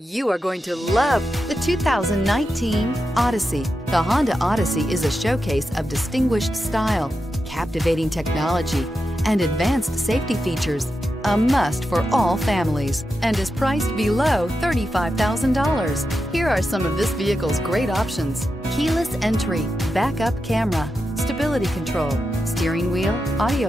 You are going to love the 2019 Odyssey. The Honda Odyssey is a showcase of distinguished style, captivating technology, and advanced safety features. A must for all families and is priced below $35,000. Here are some of this vehicle's great options. Keyless entry, backup camera, stability control, steering wheel, audio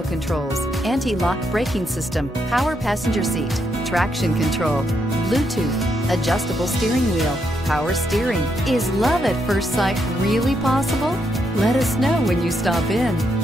controls, anti-lock braking system, power passenger seat, traction control, Bluetooth, adjustable steering wheel, power steering. Is love at first sight really possible? Let us know when you stop in.